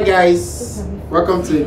Hi guys, welcome to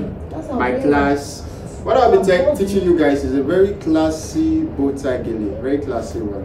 my class. What I'll be te- teaching you guys is a very classy bow tie gele, very classy one,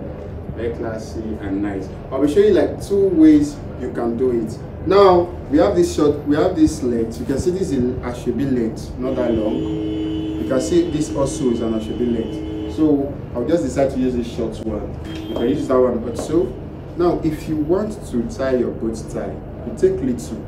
very classy and nice. I'll be showing you like two ways you can do it. Now we have this short, we have this length. You can see this is Ashebi length, not that long. You can see this also is an Ashebi length. So I'll just decide to use this short one. You can use that one also. Now if you want to tie your bow tie, you take little.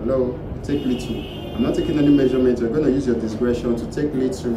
Hello, take little. I'm not taking any measurements. You're going to use your discretion to take little.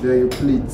Then you pleat.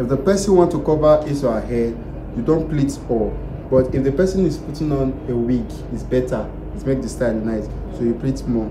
If the person want to cover his or her head, you don't pleat all. But if the person is putting on a wig, it's better. It makes the style nice. So you pleat more.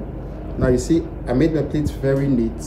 Now you see, I made my pleat very neat.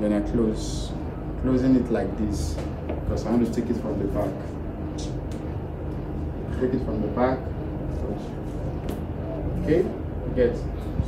Then I close. Closing it like this. Because I want to take it from the back. Take it from the back. Okay? Get.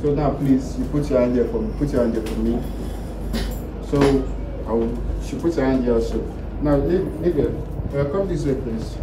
So now please, you put your hand there for me. Put your hand there for me. So I will she put her hand here also. Now leave leave it. Uh, come this way please.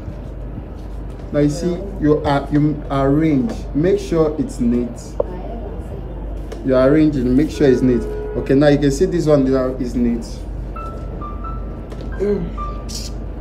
Now you see you are you arrange. Make sure it's neat. You arrange it, make sure it's neat. Okay, now you can see this one now is neat.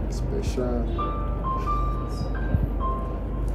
Special.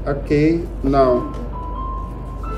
Okay, now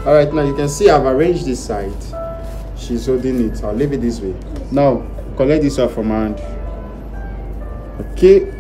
all right now you can see i've arranged this side she's holding it. I'll leave it this way. Now collect this one from her hand. Okay.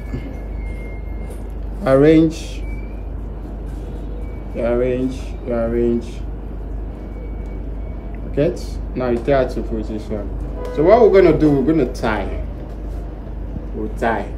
Arrange. You arrange. You arrange. Okay now you try to position so what we're gonna do we're gonna tie. We'll tie.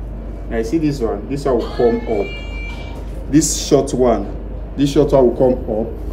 Now you see this one? This one will come up. This short one. This short one will come up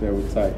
then we tie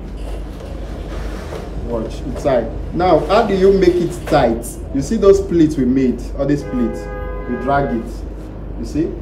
watch it's tight now how do you make it tight? You see those pleats we made all these pleats? We drag it. You see?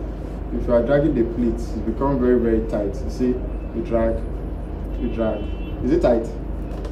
If you are dragging the pleats it becomes very very tight. You see? We drag we drag. Is it tight?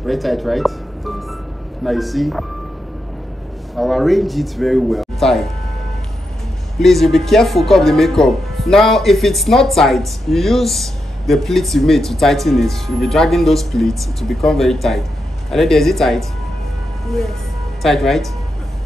Very tight right? Yes. now you see? I'll arrange it very well. Tight please you be careful of the makeup. Now if it's not tight you use the pleats you made to tighten it you'll be dragging those pleats to become very tight. And then is it tight? Yes. tight right?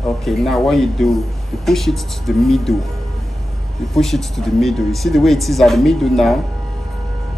Okay now what you do you push it to the middle. You push it to the middle. You see the way it is at the middle now?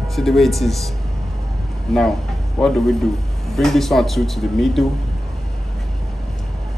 See the way it is now? What do we do? Bring this one too to the middle.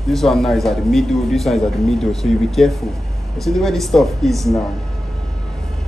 This one now is at the middle. This one is at the middle. So you be careful. You see the way this stuff is now?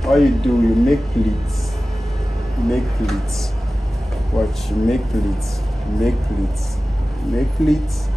All you do you make pleats make pleats watch make pleats make pleats make pleats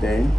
then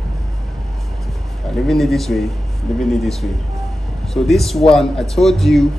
I'm leaving it this way leaving it this way. So this one i told you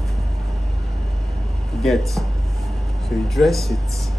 get. So you dress it.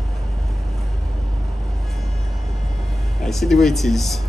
I see the way it is.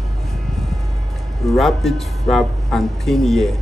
Wrap it wrap and pin here.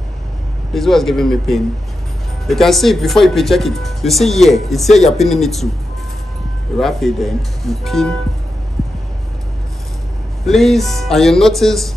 This was giving me pin you can see it before you pin check it. You see here it's here you're pinning it to. Wrap it then you pin. Please and you notice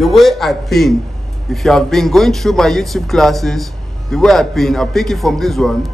the way i pin if you have been going through my youtube classes the way i pin i'll pick it from this one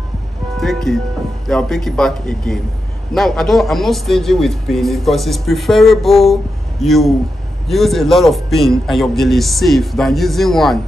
take it then i'll pick it back again. Now i don't i'm not stingy with pin because it's preferable you use a lot of pin and your gele is safe than using one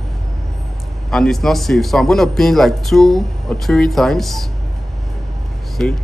and it's not safe. So i'm going to pin like two or three times. See?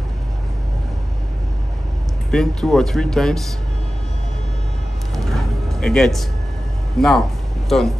Pin two or three times. I get. Now done.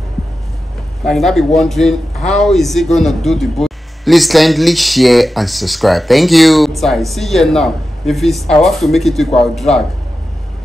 Now you might be wondering how is it going to do the both? Please kindly share and subscribe. Thank you. see here now. If it's i have to make it equal i'll drag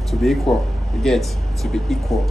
to be equal. You get? To be equal.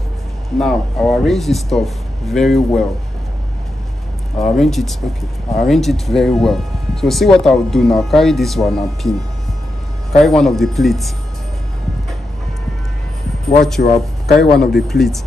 Now i'll arrange this stuff very well i'll arrange it okay i'll arrange it very well. So see what i'll do now carry this one and pin. Carry one of the pleats watch you i'll carry one of the pleats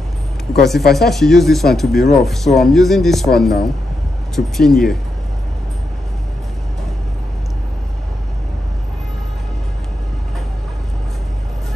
because if i i use this one to be rough. So i'm using this one now to pin here.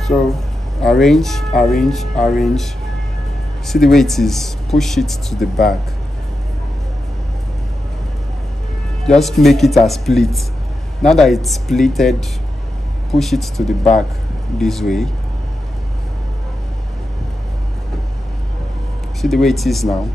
So arrange arrange arrange. See the way it is. Push it to the back just make it as split. Now that it's splitted push it to the back this way. See the way it is now?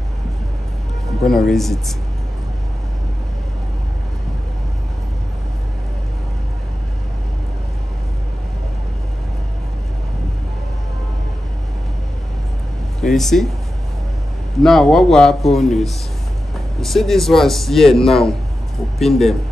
I'm gonna raise it. Can you see? Now what will happen is you see these ones here now, we'll pin them.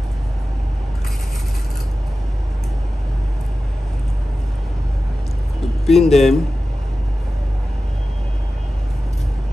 You pin them,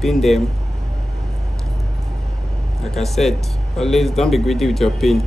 pin them. Like I said, always don't be greedy with your pin.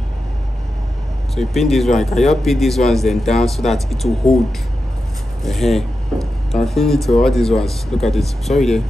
So you pin this one, can you pin these ones then down so that it will hold. Uh -huh. Can pin it to all these ones. Look at this. Sorry there.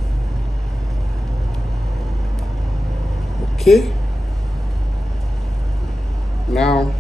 okay now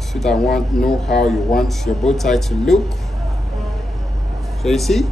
should I want know how you want your bow tie to look? So you see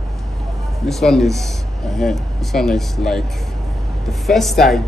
this one is uh -huh, this one is like the first side.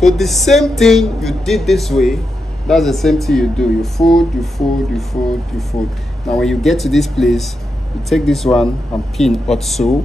So the same thing you did this way that's the same thing you do. You fold you fold you fold you fold. Now when you get to this place you take this one and pin but so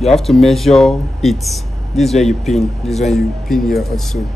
you have to measure it. This is where you pin this is where you pin here also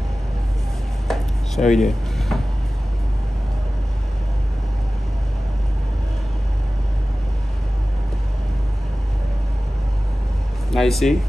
there now you see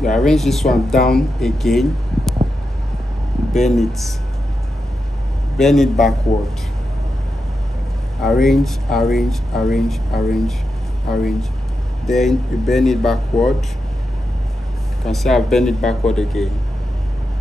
you arrange this one down again bend it bend it backward. Arrange arrange arrange arrange arrange. Then you bend it backward. You can see I've bent it backward again.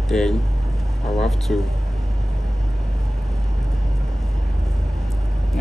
Then I'll have to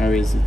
now raise it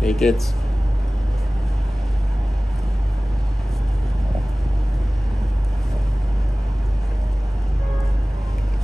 there you get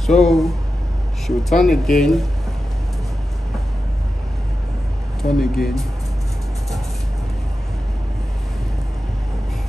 so she'll turn again. Turn again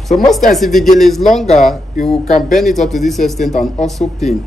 so most times if the gele is longer you can bend it up to this extent and also pin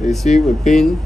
you see we pin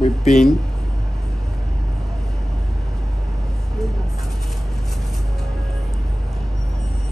we pin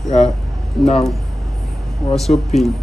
yeah now also pin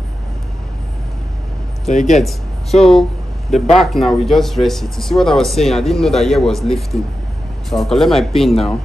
so you get. So the back now we just rest it. You see what i was saying? I didn't know that here was lifting so i'll collect my pin now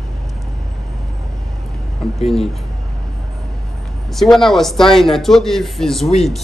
and pin it. See when i was tying i told you if it's weak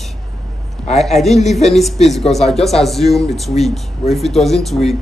i i didn't leave any space because i just assumed it's weak. But if it wasn't weak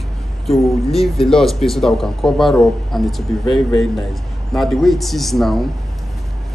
to leave a lot of space so that we can cover up and it will be very very nice. Now the way it is now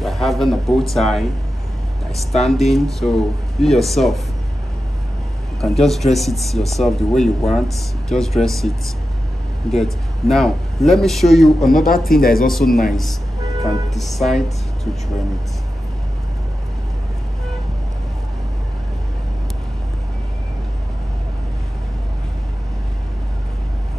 we're having a bow tie that's standing so you yourself can just dress it yourself the way you want. Just dress it. Get? Now let me show you another thing that is also nice. You can decide to join it.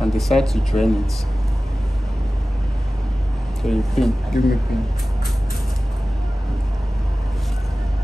And decide to join it. So you pin. Give me pin.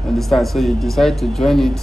Understand? So you decide to join it.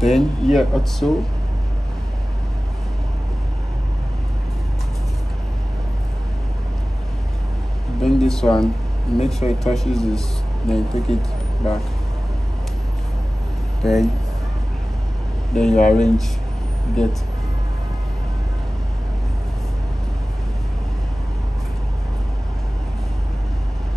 Then here also bring this one make sure it touches this then take it back. Then then you arrange get.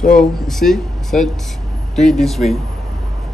So you see said do it this way.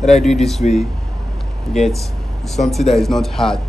That i do it this way get. Something that is not hard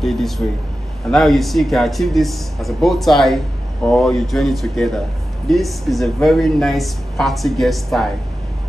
do it this way. And now you see you can achieve this as a bow tie or you join it together. This is a very nice party guest tie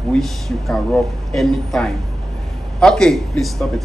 which you can rock anytime. Okay please stop it.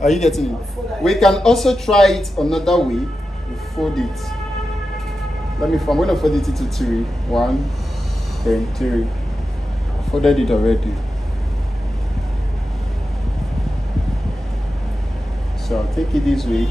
Are you getting it? We can also try it another way. We fold it. Let me i'm going to fold it into three. One then three. I folded it already So I'll take it this way.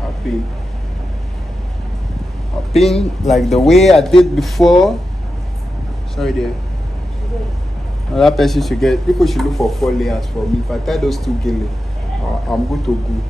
I'll pin. I'll pin like the way I did before. Sorry there. Another person should get people should look for four layers for me. If I tie those two gele, uh, I'm good to go.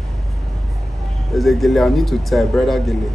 There's a gele I need to tie, brother gele.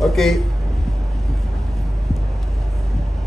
Okay.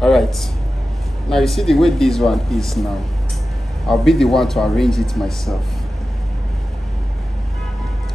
All right. Now you see the way this one is now. I'll be the one to arrange it myself.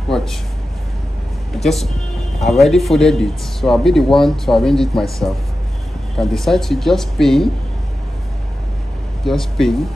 Watch. I just already folded it, so I'll be the one to arrange it myself. Can decide to just pin, just pin.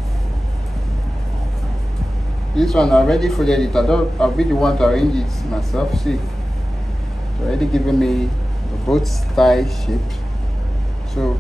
This one I already folded it. I don't. I'll be the one to arrange it myself. See, it's already giving me the both tie shape. So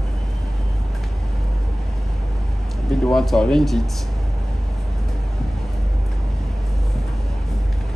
Be the one to arrange it.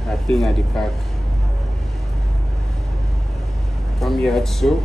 I pin at the back. Come here so.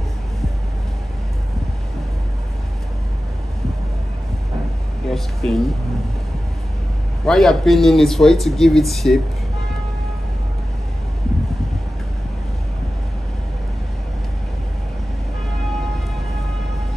Just pin. Why you're pinning is for it to give it shape.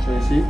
So you see?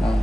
Now,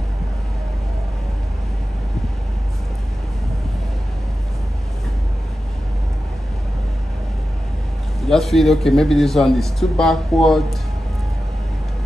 you just feel okay, maybe this one is too backward.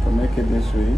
Can make it this way.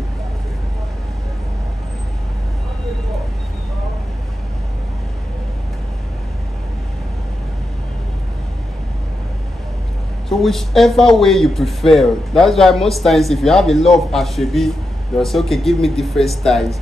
So whichever way you prefer. That's why most times if you have a lot of ashebi, you'll say, okay, give me different styles.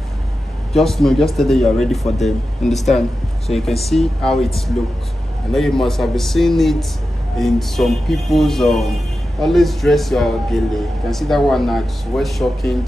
Just know, just tell them you're ready for them. Understand? So you can see how it looks. I know you must have seen it in some people's um always dress your gele. You can see that one now, it's well shocking.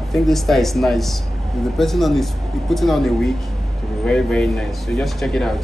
I think this style is nice. If the person on this putting on a wig, it will be very, very nice. So just check it out.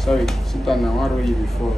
Sorry, sit down now. Were you before?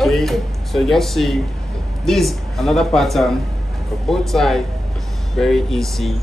okay Okay. so just see this another pattern for both side very easy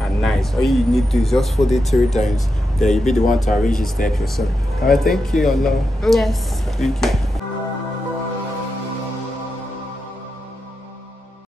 and nice all you need to do is just fold it three times then you'll be the one to arrange the steps yourself all right thank you allah Yes. thank you